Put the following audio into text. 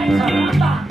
Ay, caramba.